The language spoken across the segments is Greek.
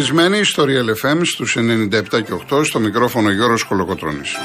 Είστε συντονισμένοι στο Real FM στους 97 και 8 στο μικρόφωνο Γιώργος Κολοκοτρώνης.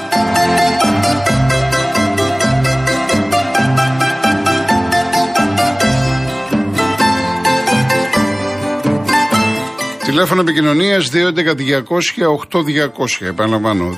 Τηλέφωνο επικοινωνίας 211-200-8200. Επαναλαμβάνω,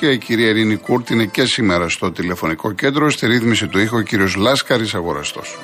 211-200-8200. Η κυρία Ειρήνη Κούρτ είναι και σήμερα στο τηλεφωνικό κέντρο. Στη ρύθμιση του ήχου ο κύριος Λάσκαρης Αγοραστός.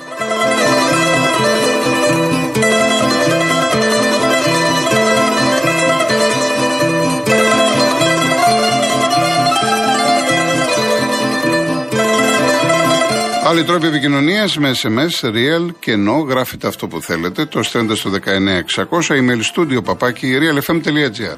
Άλλοι τρόποι επικοινωνίας με SMS, real και no. Γράφετε αυτό που θέλετε. Το στέλνετε στο 19600 email studio παπάκι realfm.gr.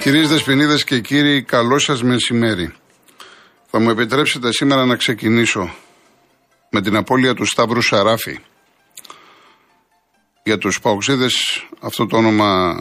Κυρίες Δεσποινίδες και κύριοι, καλό σας μεσημέρι. Θα μου επιτρέψετε σήμερα να ξεκινήσω με την απώλεια του Σταύρου Σαράφη. Για τους Παοξίδες αυτό το όνομα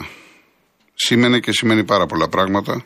σήμαινε και σημαίνει πάρα πολλά πράγματα.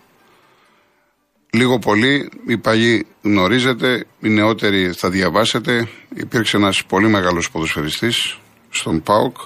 Λίγο πολύ, οι παλιοί γνωρίζετε, οι νεότεροι θα διαβάσετε. Υπήρξε ένας πολύ μεγάλος ποδοσφαιριστής στον ΠΑΟΚ.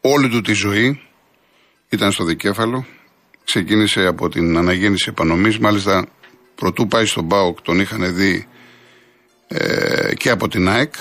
Όλη του τη ζωή ήταν στο δικέφαλο. Ξεκίνησε από την αναγέννηση επανομής. Μάλιστα, προτού πάει στον ΠΑΟΚ τον είχαν δει ε, και από την ΑΕΚ.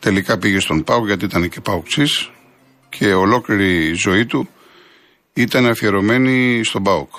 Τελικά πήγε στον ΠΑΟΚ γιατί ήταν και ΠΑΟΚτσής και ολόκληρη η ζωή του ήταν αφιερωμένη στον ΠΑΟΚ.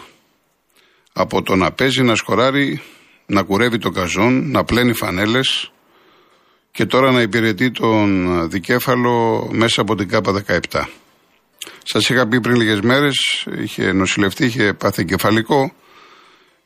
Από το να παίζει, να σκοράρει, να κουρεύει τον καζόν, να πλένει φανέλες και τώρα να υπηρετεί τον δικέφαλο μέσα από την ΚΑΠΑ 17. Σας είχα πει πριν λίγες μέρες, είχε νοσηλευτεί, είχε πάθει κεφαλικό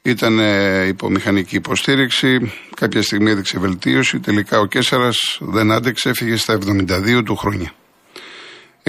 ήταν υπό μηχανική υποστήριξη. Κάποια στιγμή έδειξε βελτίωση. Τελικά ο Κέσσαρα δεν άντεξε, έφυγε στα 72 του χρόνια.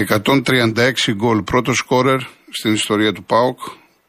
136 γκολ πρώτο σκόρερ στην ιστορία του ΠΑΟΚ.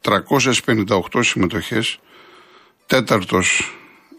358 συμμετοχές. Τέταρτος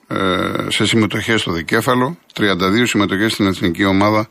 ε, σε συμμετοχές στο δικέφαλο. 32 συμμετοχές στην εθνική ομάδα.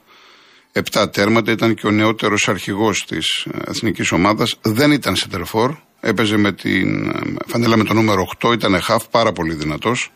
7 τέρματα. Ήταν και ο νεότερος αρχηγός της εθνικής ομάδας. Δεν ήταν σε τερφόρ Έπαιζε με την φανέλα με το νούμερο 8, ήταν χαφ, πάρα πολύ δυνατός.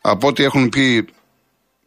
Από ό,τι έχουν πει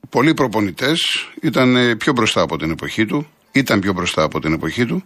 πολλοί προπονητές, ήταν πιο μπροστά από την εποχή του. Ήταν πιο μπροστά από την εποχή του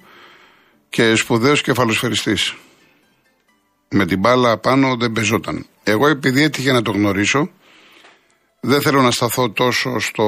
και σπουδαίος κεφαλοσφαιριστής. Με την μπάλα πάνω δεν πεζόταν. Εγώ επειδή έτυχε να το γνωρίσω, δεν θέλω να σταθώ τόσο στο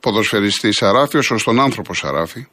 ποδοσφαιριστή Σαράφη όσο στον άνθρωπο Σαράφη.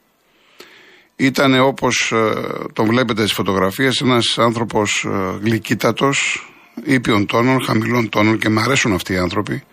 Ήταν όπως ε, τον βλέπετε στις φωτογραφίες ένας άνθρωπος ε, γλυκύτατος, ήπιων τόνων, χαμηλών τόνων και μου αρέσουν αυτοί οι άνθρωποι.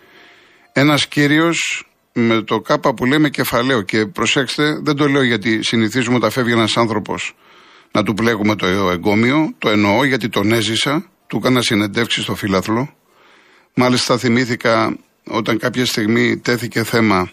Ένας κύριος με το κάπα που λέμε κεφαλαίο και προσέξτε δεν το λέω γιατί συνηθίζουμε όταν φεύγει ένας άνθρωπος να του πλέγουμε το εγκόμιο, το εννοώ γιατί τον έζησα, του έκανα συνεντεύξεις στο φύλαθλο. Μάλιστα θυμήθηκα όταν κάποια στιγμή τέθηκε θέμα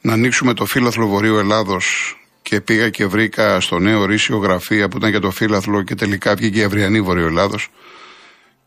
να ανοίξουμε το φύλαθλο Βορείου Ελλάδος και πήγα και βρήκα στο νέο ρήσιο γραφεία που ήταν για το φύλαθλο και τελικά βγήκε η αυριανή Βορειοελλάδος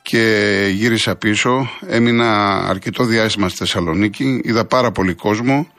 και γύρισα πίσω. Έμεινα αρκετό διάστημα στη Θεσσαλονίκη. Είδα πάρα πολύ κόσμο.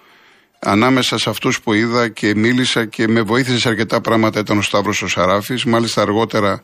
Ανάμεσα σε αυτούς που είδα και μίλησα και με βοήθησε σε αρκετά πράγματα ήταν ο Σταύρος ο Σαράφης. Μάλιστα αργότερα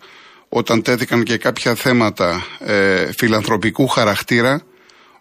όταν τέθηκαν και κάποια θέματα ε, φιλανθρωπικού χαρακτήρα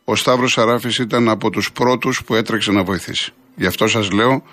ο Σταύρος Σαράφης ήταν από τους πρώτους που έτρεξε να βοηθήσει. Γι' αυτό σας λέω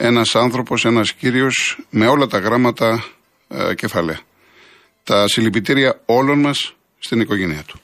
ένας άνθρωπος, ένας κύριος με όλα τα γράμματα ε, κεφαλαία. Τα συλληπιτήρια όλων μας στην οικογένειά του.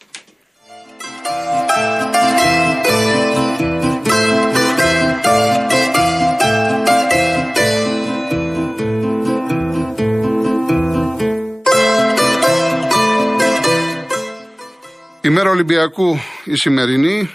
Η μέρα Ολυμπιακού η σημερινή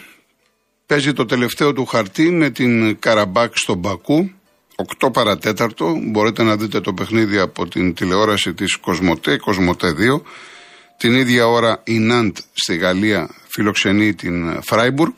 παίζει το τελευταίο του χαρτί με την Καραμπάκ στον Μπακού 8 παρατέταρτο μπορείτε να δείτε το παιχνίδι από την τηλεόραση της Κοσμοτέ, Κοσμοτέ 2. Την ίδια ώρα η Ναντ στη Γαλλία φιλοξενεί την Φράιμπουργκ.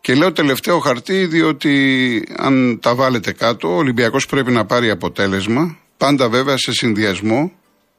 Και λέω τελευταίο χαρτί διότι αν τα βάλετε κάτω ο Ολυμπιακός πρέπει να πάρει αποτέλεσμα πάντα βέβαια σε συνδυασμό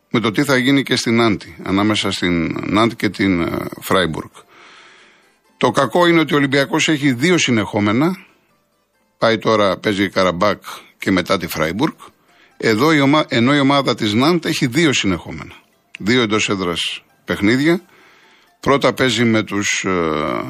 με το τι θα γίνει και στην Ναντ ανάμεσα στην Ναντ και την ε, Φράιμπουργκ. Το κακό είναι ότι ο Ολυμπιακός έχει δύο συνεχόμενα Πάει τώρα, παίζει Καραμπάκ και μετά τη Φράιμπουργκ. Εδώ η ομα... ενώ η ομάδα της Ναντ έχει δύο συνεχόμενα. Δύο εντός έδρας παιχνίδια. Πρώτα παίζει με τους ε,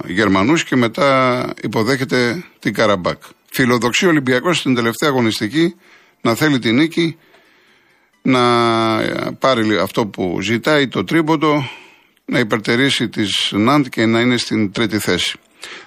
Γερμανούς και μετά υποδέχεται την Καραμπάκ. Φιλοδοξεί ο Ολυμπιακός στην τελευταία αγωνιστική να θέλει την νίκη, να πάρει αυτό που ζητάει το τρίποντο, να υπερτερήσει της Ναντ και να είναι στην τρίτη θέση.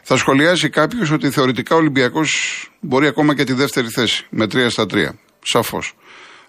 Θα σχολιάσει κάποιος ότι θεωρητικά ο Ολυμπιακός μπορεί ακόμα και τη δεύτερη θέση με 3 στα 3. Σαφώς.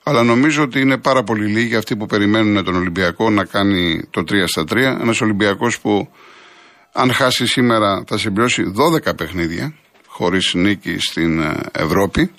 Αλλά νομίζω ότι είναι πάρα πολύ λίγοι αυτοί που περιμένουν τον Ολυμπιακό να κάνει το 3 στα 3. Ένας Ολυμπιακός που αν χάσει σήμερα θα συμπληρώσει 12 παιχνίδια χωρίς νίκη στην ε, Ευρώπη.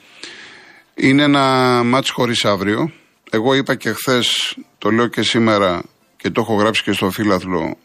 Είναι ένα μάτς χωρίς αύριο. Εγώ είπα και χθες, το λέω και σήμερα και το έχω γράψει και στο φύλαθλο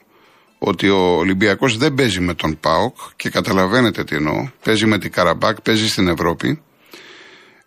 ότι ο Ολυμπιακός δεν παίζει με τον ΠΑΟΚ και καταλαβαίνετε τι εννοώ. Παίζει με την Καραμπάκ, παίζει στην Ευρώπη.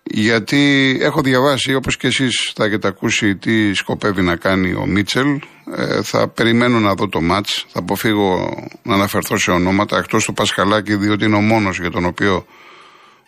Γιατί έχω διαβάσει, όπως και εσείς θα έχετε ακούσει τι σκοπεύει να κάνει ο Μίτσελ. Ε, θα περιμένω να δω το μάτς. Θα αποφύγω να αναφερθώ σε ονόματα, εκτός του Πασχαλάκη, διότι είναι ο μόνος για τον οποίο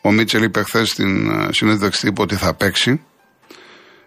ο Μίτσελ είπε χθες στην ε, συνέντευξη τύπου ότι θα παίξει.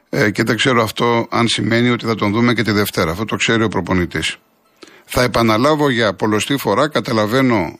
Ε, και δεν ξέρω αυτό αν σημαίνει ότι θα τον δούμε και τη Δευτέρα. Αυτό το ξέρει ο προπονητής. Θα επαναλάβω για πολλωστή φορά, καταλαβαίνω,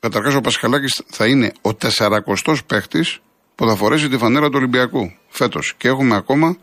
καταρχάς ο Πασχαλάκης θα είναι ο 40ο παίχτης που θα φορέσει τη φανέλα του Ολυμπιακού φέτος. Και έχουμε ακόμα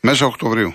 μέσα Οκτωβρίου.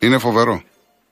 Είναι φοβερό.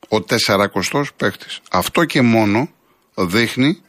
Ο 40ο παίχτης. Αυτό και μόνο δείχνει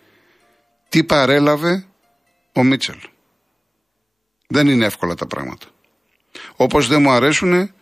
τι παρέλαβε ο Μίτσελ. Δεν είναι εύκολα τα πράγματα. Όπως δεν μου αρέσουν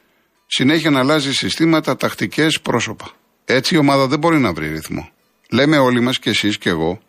συνέχεια να αλλάζει συστήματα, τακτικές, πρόσωπα. Έτσι η ομάδα δεν μπορεί να βρει ρυθμό. Λέμε όλοι μας και εσείς και εγώ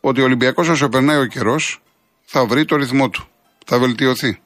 ότι ο Ολυμπιακός όσο περνάει ο καιρός θα βρει το ρυθμό του. Θα βελτιωθεί.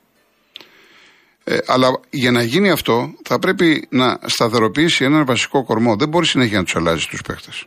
Ε, αλλά για να γίνει αυτό θα πρέπει να σταθεροποιήσει έναν βασικό κορμό. Δεν μπορεί συνέχεια να τους αλλάζει τους παίχτες.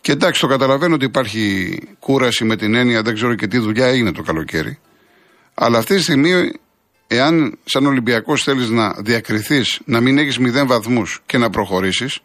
Και εντάξει, το καταλαβαίνω ότι υπάρχει κούραση με την έννοια, δεν ξέρω και τι δουλειά έγινε το καλοκαίρι. Αλλά αυτή τη στιγμή, εάν σαν Ολυμπιακός θέλεις να διακριθείς, να μην έχεις μηδέν βαθμούς και να προχωρήσεις,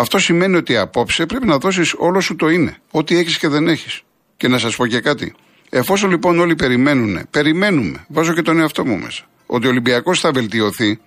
αυτό σημαίνει ότι απόψε πρέπει να δώσεις όλο σου το είναι. Ό,τι έχεις και δεν έχεις. Και να σας πω και κάτι. Εφόσον λοιπόν όλοι περιμένουν, περιμένουμε, βάζω και τον εαυτό μου μέσα, ότι ο Ολυμπιακός θα βελτιωθεί,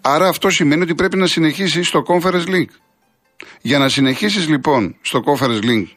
άρα αυτό σημαίνει ότι πρέπει να συνεχίσεις στο Conference League. Για να συνεχίσεις λοιπόν στο Conference League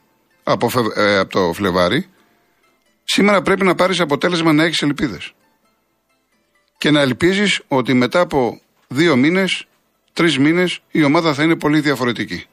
από, ε, από το Φλεβάρι, σήμερα πρέπει να πάρεις αποτέλεσμα να έχεις ελπίδες. Και να ελπίζεις ότι μετά από δύο μήνες τρεις μήνες η ομάδα θα είναι πολύ διαφορετική.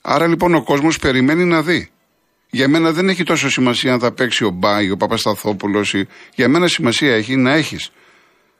Άρα λοιπόν ο κόσμος περιμένει να δει. Για μένα δεν έχει τόσο σημασία αν θα παίξει ο Μπάι, ο Παπασταθόπουλος. Για μένα σημασία έχει να έχεις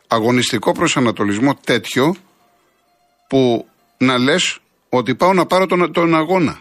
αγωνιστικό προσανατολισμό τέτοιο που να λες ότι πάω να πάρω τον, τον αγώνα.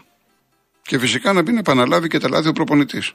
Και φυσικά να μην επαναλάβει και τα λάθη ο προπονητής.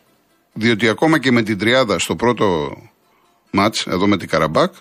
Διότι ακόμα και με την τριάδα στο πρώτο μάτς, εδώ με την Καραμπάκ, ο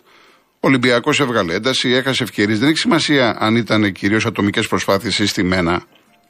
Ολυμπιακός έβγαλε ένταση, έχασε ευκαιρίες. Δεν έχει σημασία αν ήταν κυρίως ατομικές προσπάθειες ή στη μένα,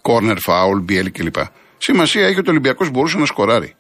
corner foul, BL κλπ. Σημασία έχει ότι ο Ολυμπιακός μπορούσε να σκοράρει.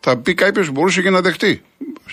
Θα πει κάποιος που μπορούσε και να δεχτεί.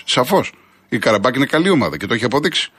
Σαφώς. Η Καραμπάκ είναι καλή ομάδα και το έχει αποδείξει.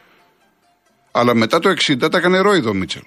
Αλλά μετά το 60 τα έκανε ρόιδο ο Μίτσελ.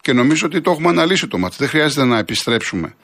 Και νομίζω ότι το έχουμε αναλύσει το μάτι. Δεν χρειάζεται να επιστρέψουμε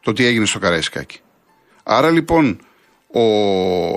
το τι έγινε στο Καραϊσκάκι. Άρα λοιπόν ο,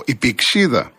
η πηξίδα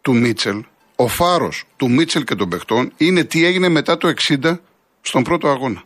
του Μίτσελ ο φάρος του Μίτσελ και των παιχτών είναι τι έγινε μετά το 60 στον πρώτο αγώνα.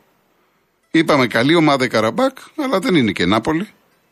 Είπαμε καλή ομάδα η Καραμπάκ, αλλά δεν είναι και Νάπολη.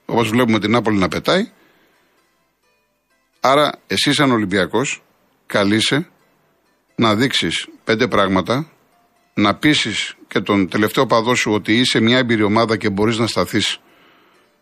Όπως βλέπουμε την Νάπολη να πετάει. Άρα, εσύ, σαν Ολυμπιακός, καλείσαι να δείξεις πέντε πράγματα, να πείσεις και τον τελευταίο παδό σου ότι είσαι μια εμπειρή ομάδα και μπορείς να σταθείς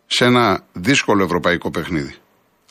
σε ένα δύσκολο ευρωπαϊκό παιχνίδι.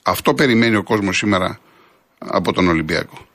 Αυτό περιμένει ο κόσμος σήμερα από τον Ολυμπιακό.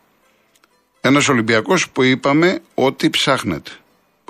Ένας Ολυμπιακός που είπαμε ότι ψάχνεται.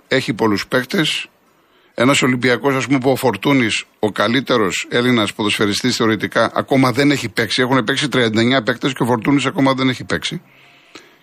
Έχει πολλούς παίκτες. Ένας Ολυμπιακός, ας πούμε, που ο Φορτούνης, ο καλύτερος Έλληνας ποδοσφαιριστής θεωρητικά, ακόμα δεν έχει παίξει. Έχουν παίξει 39 παίκτες και ο Φορτούνης ακόμα δεν έχει παίξει.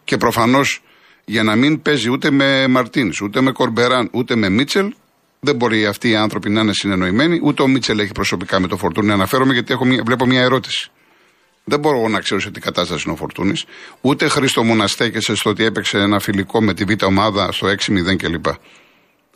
Και προφανώς για να μην παίζει ούτε με Μαρτίν, ούτε με Κορμπεράν, ούτε με Μίτσελ, δεν μπορεί αυτοί οι άνθρωποι να είναι συνεννοημένοι. Ούτε ο Μίτσελ έχει προσωπικά με το Φορτούνη. Αναφέρομαι γιατί έχω μια, βλέπω μια ερώτηση. Δεν μπορώ να ξέρω σε τι κατάσταση είναι ο Φορτούνης. Ούτε Χρήστο μου να στέκεσαι στο ότι έπαιξε ένα φιλικό με τη β' ομάδα στο 6-0 κλπ.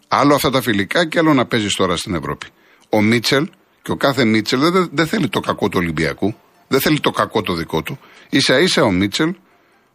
Άλλο αυτά τα φιλικά και άλλο να παίζεις τώρα στην Ευρώπη. Ο Μίτσελ και ο κάθε Μίτσελ δεν, θέλει το κακό του Ολυμπιακού. Δεν θέλει το κακό το δικό του. σα ίσα ο Μίτσελ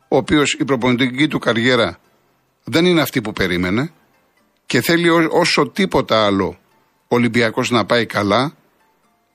ο οποίος η προπονητική του καριέρα δεν είναι αυτή που περίμενε και θέλει όσο τίποτα άλλο ο Ολυμπιακός να πάει καλά,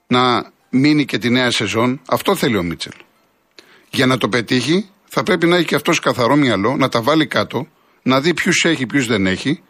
να μείνει και τη νέα σεζόν. Αυτό θέλει ο Μίτσελ. Για να το πετύχει, θα πρέπει να έχει και αυτός καθαρό μυαλό, να τα βάλει κάτω, να δει ποιους έχει, ποιους δεν έχει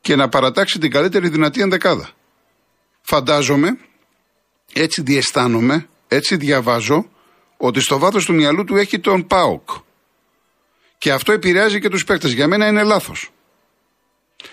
και να παρατάξει την καλύτερη δυνατή ενδεκάδα. Φαντάζομαι, έτσι διαισθάνομαι, έτσι διαβάζω, ότι στο βάθος του μυαλού του έχει τον Πάοκ. Και αυτό επηρεάζει και τους παίκτες. Για μένα είναι λάθος.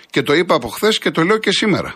Και το είπα από χθες και το λέω και σήμερα.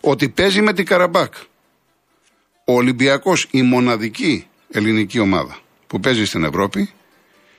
Ότι παίζει με την Καραμπάκ. Ο Ολυμπιακός, η μοναδική ελληνική ομάδα που παίζει στην Ευρώπη,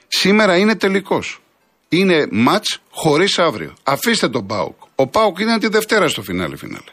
σήμερα είναι τελικός. Είναι ματ χωρίς αύριο. Αφήστε τον Πάοκ. Ο Πάοκ είναι τη Δευτέρα στο φινάλε φινάλε.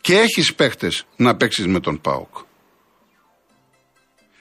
Και έχεις παίχτες να παίξεις με τον Πάοκ.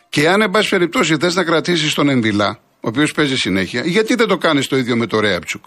Και αν, εν πάση περιπτώσει, θες να κρατήσεις τον Ενδυλά, ο οποίος παίζει συνέχεια, γιατί δεν το κάνεις το ίδιο με το Ρέαπτσουκ;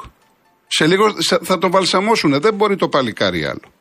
Σε λίγο θα τον βαλσαμώσουν. Δεν μπορεί το παλικάρι άλλο.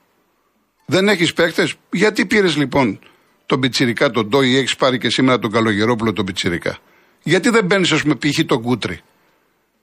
Δεν έχεις παίχτες; Γιατί πήρες λοιπόν τον Πιτσυρικά, τον Ντόι, έχεις πάρει και σήμερα τον Καλογερόπουλο τον Πιτσυρικά. Γιατί δεν μπαίνεις, ας πούμε, π.χ. τον Κούτρι.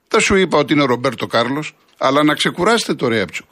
Δεν σου είπα ότι είναι ο Ρομπέρτο Κάρλος, αλλά να ξεκουράσετε το Ρέαπτσουκ.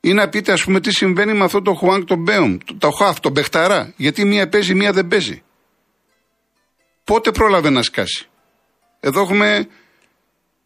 Ή να πείτε, ας πούμε, τι συμβαίνει με αυτό το Χουάνκ τον Μπέουμ, το Χαφ, τον Μπεχταρά. Γιατί μία παίζει, μία δεν παίζει. Πότε πρόλαβε να σκάσει; Εδώ έχουμε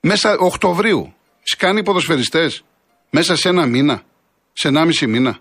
μέσα Οκτωβρίου. Σκάνει ποδοσφαιριστές. Μέσα σε ένα μήνα. Σε ένα μισή μήνα.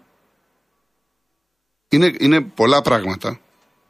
Είναι, είναι πολλά πράγματα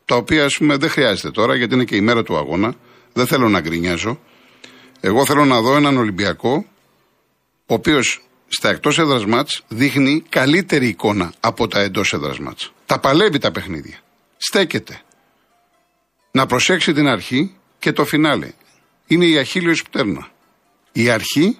τα οποία ας πούμε δεν χρειάζεται τώρα γιατί είναι και η μέρα του αγώνα. Δεν θέλω να γκρινιάζω. Εγώ θέλω να δω έναν Ολυμπιακό ο οποίος στα εκτός έδρας μάτς δείχνει καλύτερη εικόνα από τα εντός έδρας μάτς. Τα παλεύει τα παιχνίδια. Στέκεται να προσέξει την αρχή και το φινάλε. Είναι η αχίλιος πτέρνα. Η αρχή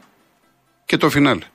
και το φινάλε.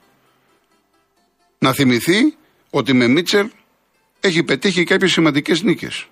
Να θυμηθεί ότι με Μίτσελ έχει πετύχει κάποιες σημαντικές νίκες.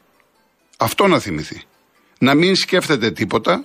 Αυτό να θυμηθεί. Να μην σκέφτεται τίποτα,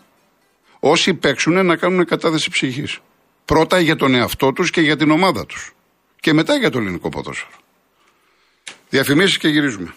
όσοι παίξουν να κάνουν κατάθεση ψυχής. Πρώτα για τον εαυτό τους και για την ομάδα τους. Και μετά για το ελληνικό ποδόσφαιρο. Διαφημίσεις και γυρίζουμε.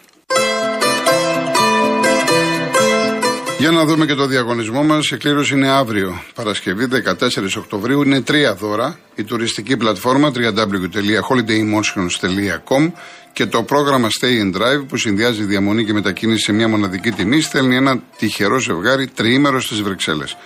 Για να δούμε και το διαγωνισμό μας. Η κλήρωση είναι αύριο, Παρασκευή 14 Οκτωβρίου. Είναι τρία δώρα. Η τουριστική πλατφόρμα www.holidaymotions.com και το πρόγραμμα Stay and Drive που συνδυάζει διαμονή και μετακίνηση σε μια μοναδική τιμή στέλνει ένα τυχερό ζευγάρι τριήμερο στις Βρυξέλλες.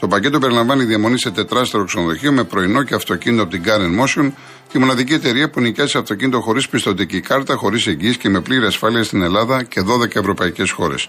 Το πακέτο περιλαμβάνει διαμονή σε τετράστερο ξενοδοχείο με πρωινό και αυτοκίνητο από την Karen Motion, τη μοναδική εταιρεία που νοικιάζει αυτοκίνητο χωρίς πιστοτική κάρτα, χωρίς εγγύηση και με πλήρη ασφάλεια στην Ελλάδα και 12 ευρωπαϊκές χώρες.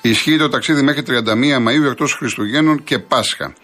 Ισχύει το ταξίδι μέχρι 31 Μαΐου εκτός Χριστουγέννων και Πάσχα.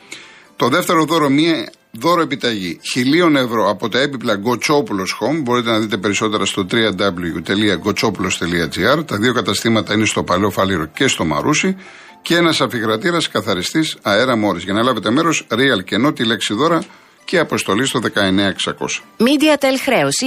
Το δεύτερο δώρο, μία δώρο επιταγή χιλίων ευρώ από τα έπιπλα Γκοτσόπουλος Home. Μπορείτε να δείτε περισσότερα στο www.gotsopoulos.gr. Τα δύο καταστήματα είναι στο Παλαιό Φάληρο και στο Μαρούσι. Και ένας αφιγρατήρας καθαριστής αέρα μόρι. Για να λάβετε μέρος, real και τη λέξη δώρα και αποστολή στο 19600. MediaTel χρέωση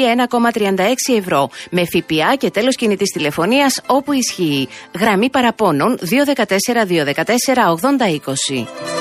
1,36 ευρώ με ΦΠΑ και τέλος κινητής τηλεφωνίας όπου ισχύει. Γραμμή παραπώνων 214 214 8020.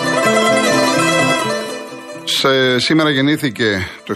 Σε, σήμερα γεννήθηκε το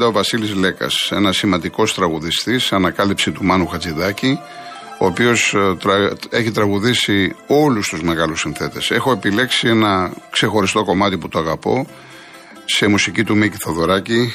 1960 ο Βασίλης Λέκας, ένας σημαντικός τραγουδιστής, ανακάλυψη του Μάνου Χατζηδάκη, ο οποίος ε, έχει τραγουδήσει όλους τους μεγάλους συνθέτες. Έχω επιλέξει ένα ξεχωριστό κομμάτι που το αγαπώ, σε μουσική του Μίκη Θοδωράκη,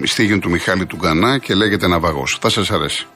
η στίγη του Μιχάλη του Γκανά και λέγεται Ναυαγός. Θα σας αρέσει.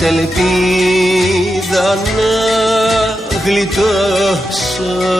Χωρίς ελπίδα να γλιτώσω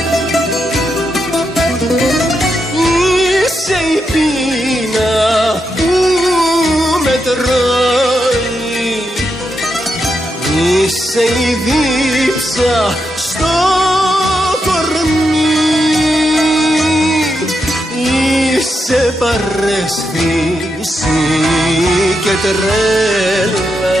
τρέλα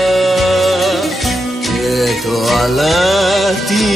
και το αλάτι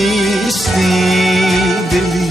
στην πληγή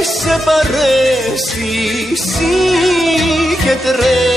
Είσαι παρέσθηση και τρέλα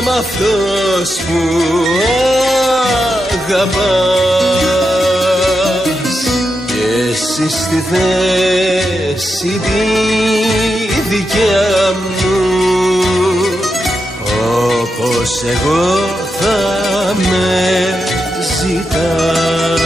σαν να μ' αυτός που αγαπάς. Και εσύ στη θέση τη δικιά μου όπως εγώ θα με ζητάς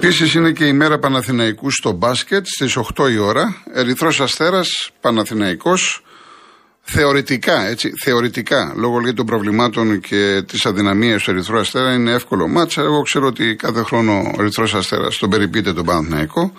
Επίσης είναι και η μέρα Παναθηναϊκού στο μπάσκετ στις 8 η ώρα. Ερυθρός Αστέρας Παναθηναϊκός. Θεωρητικά, έτσι, θεωρητικά, λόγω λέει, των προβλημάτων και της αδυναμίας του Ερυθρού Αστέρα, είναι εύκολο μάτσα. Εγώ ξέρω ότι κάθε χρόνο ο Ερυθρός Αστέρας τον περιποιείται τον Παναθηναϊκό.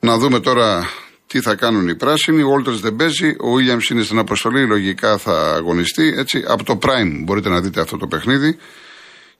Να δούμε τώρα τι θα κάνουν οι πράσινοι. Ο Όλτερ δεν παίζει. Ο Βίλιαμ είναι στην αποστολή. Λογικά θα αγωνιστεί. Έτσι, από το Prime μπορείτε να δείτε αυτό το παιχνίδι.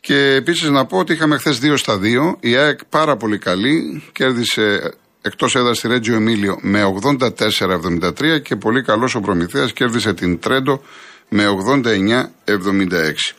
Και επίσης να πω ότι είχαμε χθες 2 στα 2. Η ΑΕΚ πάρα πολύ καλή. Κέρδισε εκτός έδρας στη Ρέτζιο Εμίλιο με 84-73 και πολύ καλός ο Προμηθέας κέρδισε την Τρέντο με 89-76.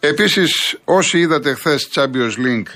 Επίσης, όσοι είδατε χθες Champions League,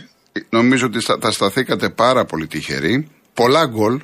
νομίζω ότι θα σταθήκατε πάρα πολύ τυχεροί. Πολλά γκολ.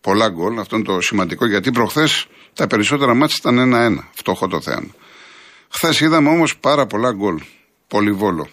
Πολλά γκολ. Αυτό είναι το σημαντικό γιατί προχθές τα περισσότερα μάτια ήταν 1-1. Φτωχό το θέαμα. Χθες είδαμε όμως πάρα πολλά γκολ. Πολυβόλο.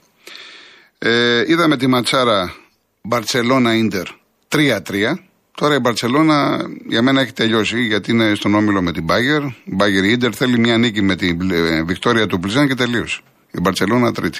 Ε, είδαμε τη ματσάρα Μπαρσελόνα Ίντερ 3-3. Τώρα η Μπαρσελόνα για μένα έχει τελειώσει γιατί είναι στον όμιλο με την Μπάγκερ. Η Μπάγκερ Ίντερ θέλει μια νίκη με την ε, Βικτόρια του Πλιζάν και τελείωσε. Η Μπαρσελόνα τρίτη.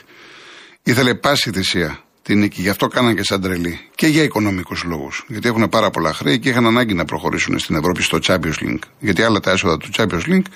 Ήθελε πάση θυσία τη νίκη, γι' αυτό κάναν και σαν τρελή. Και για οικονομικούς λόγους. Γιατί έχουν πάρα πολλά χρέη και είχαν ανάγκη να προχωρήσουν στην Ευρώπη στο Champions League. Γιατί άλλα τα έσοδα του Champions League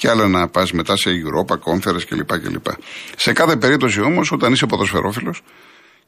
και άλλα να πας μετά σε Europa, Conference κλπ. κλπ. Σε κάθε περίπτωση όμως, όταν είσαι ποδοσφαιρόφιλος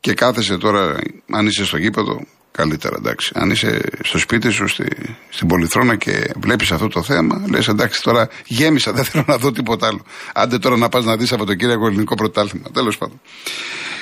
και κάθεσαι τώρα, αν είσαι στο γήπεδο, καλύτερα εντάξει. Αν είσαι στο σπίτι σου, στη, στην Πολυθρόνα και βλέπεις αυτό το θέαμα, λες εντάξει τώρα γέμισα, δεν θέλω να δω τίποτα άλλο. Άντε τώρα να πας να δεις Σαββατοκύριακο ελληνικό πρωτάθλημα. Τέλος πάντων.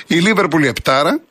Η Λίβερπουλ επτάρα,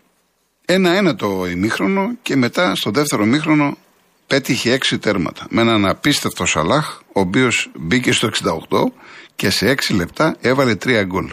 ένα-ένα το ημίχρονο και μετά στο δεύτερο ημίχρονο πέτυχε έξι τέρματα. Με έναν απίστευτο Σαλάχ, ο οποίος μπήκε στο 68 και σε έξι λεπτά έβαλε τρία γκολ.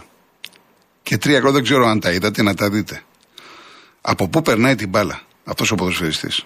Και τρία γκολ δεν ξέρω αν τα είδατε, να τα δείτε. Από πού περνάει την μπάλα αυτός ο ποδοσφαιριστής;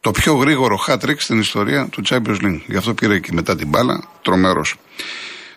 Το πιο γρήγορο hat-trick στην ιστορία του Champions League. Γι' αυτό πήρε και μετά την μπάλα, τρομερός.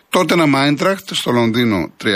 Τότε ένα Μάιντραχτ στο Λονδίνο 3-2.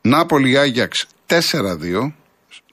Νάπολη Άγιαξ 4-2.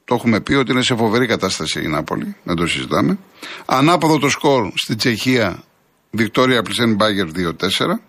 Το έχουμε πει ότι είναι σε φοβερή κατάσταση η Νάπολη, δεν το συζητάμε. Ανάποδο το σκορ στην Τσεχία Βικτόρια Πλζεν Μπάγερν 2-4.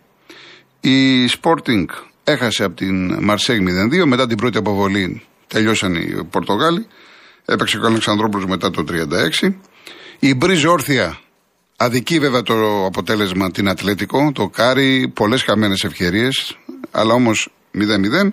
Η Sporting έχασε από την Μαρσέγ 0-2. Μετά την πρώτη αποβολή τελειώσαν οι Πορτογάλοι. Έπαιξε ο Αλεξανδρόπουλος μετά το 36. Η Μπριζ όρθια αδικεί βέβαια το αποτέλεσμα την Ατλέτικο. Δοκάρι, πολλές χαμένες ευκαιρίες, αλλά όμως 0-0.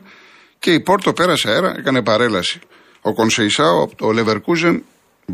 Και η Πόρτο πέρασε αέρα, έκανε παρέλαση. Ο Κονσεϊσάο από το Leverkusen,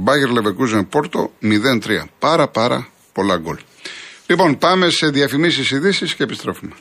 Bayer Leverkusen Πόρτο 0-3. Πάρα πάρα πολλά γκολ. Λοιπόν, πάμε σε διαφημίσεις ειδήσεις και επιστρέφουμε.